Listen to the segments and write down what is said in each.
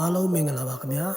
အားလုံးမင်္ဂလာပါခင်ဗျာ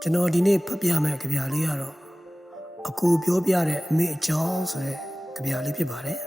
ကျွန်တော်ဒီနေ့ဖတ်ပြမယ့်ကြပြလေးကတော့အကူပြောပြတဲ့အမေအကြောင်းဆိုတဲ့ကြပြလေးဖြစ်ပါတယ်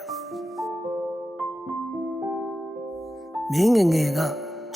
မင်းငယ်ငယ်က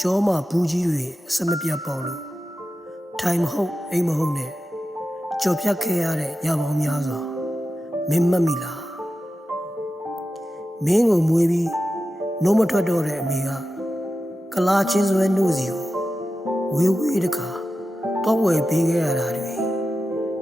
ကြောမဘူးကြီးတွေအစမပြတ်ပေါလို့ထိုင်မဟုတ်အိမ်မဟုတ်နဲ့ကြော်ဖြတ်ခဲ့ရတဲ့ညပေါင်းများစွာမင်းမတ်မိလားမင်းကိုမွေးပြီးနှုတ်မထွက်တော့တဲ့အမေက ကလာချင်းစွဲနှုတ်စီကိုဝေးဝေးတခါတော့ဝယ်ပေးခဲ့ရတာတွေ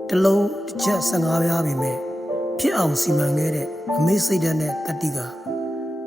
တလုံးတစ်ချက်15ပြားပြီမဲ့ဖြစ်အောင်စီမံခဲ့တဲ့အမေစိတ်ဓာတ်နဲ့တတိက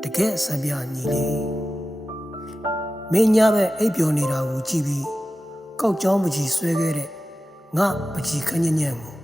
တကယ်ဆံပြညီလေးမင်းညာပဲအိပ်ပျော်နေတာကိုကြည့်ပြီးကောက်ကြောင်းမကြီးဆွဲခဲ့တဲ့ငါပကြီးခညံ့ညံ့ကို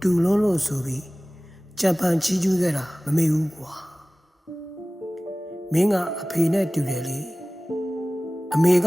တူလုံးလို့ဆိုပြီးကြံပန်ချီးကျူးခဲ့တာမမေ့ဘူးကွာမင်းကအဖေနဲ့တူတယ်လေ အမေက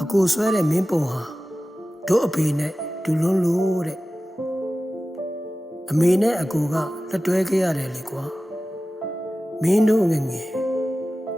အကိုဆွဲတဲ့မင်းပုံဟာတို့အဖေနဲ့ဒူလွန်းလို့တဲ့အမေနဲ့အကိုကလက်တွဲခဲ့ရတယ်လေကွာမင်းတို့ငယ်ငယ်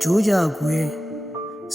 ဂျိုးကြကွင်း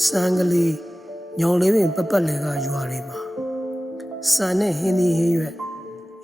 စံကလေးညောင်လေးပင်ပပတ်လေကရွာလေးမှာစံနဲ့ဟင်းသီးဟင်းရွက်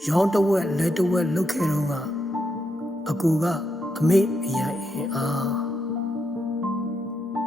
ရောင်းတဝက်လဲတဝက်လုတ်ခဲ့တော့ကအကိုကအမေအရင်အင်းအား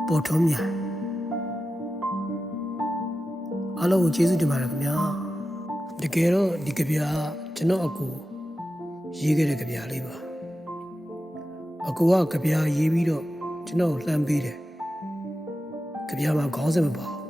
ပေါ်ထုံးမြိုင် အားလုံးကိုကျေးဇူးတင်ပါတယ်ခင်ဗျာတကယ်တော့ဒီကြပြာကျွန်တော်အကူရေးခဲ့တဲ့ကြပြာလေးပါအကူကကြပြာရေးပြီးတော့ကျွန်တော်လှမ်းပေးတယ်ကြပြာမှာခေါင်းစဉ်မပါဘူး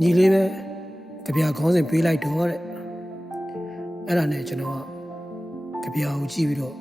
ညီလေးပဲကြပြာခေါင်းစဉ်ပေးလိုက်တော့တဲ့အဲ့ဒါနဲ့ကျွန်တော်ကကြပြာကိုကြည့်ပြီးတော့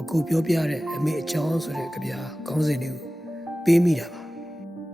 အကူပြောပြတဲ့အမေအကြောင်းဆိုတဲ့ကြပြာခေါင်းစဉ်လေးကိုပေးမိတာပါ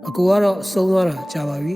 အကူကတော့ဆုံးသွားတာကြာပါပြီ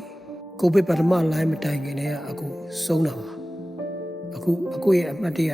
ကိုဗစ်ပထမလိုင်းမတိုင်ခင်တည်းကအကူဆုံးတာပါအခုအကူရဲ့အမှတ်တရ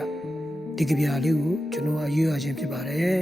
ဒီကြပြလေးကိုကျွန်တော်အရွေးရခြင်းဖြစ်ပါတယ်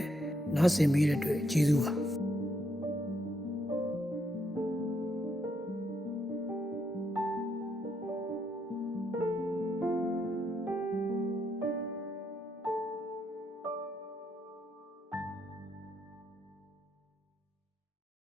နားဆင်ပြီးတဲ့အတွက်ကျေးဇူးပါ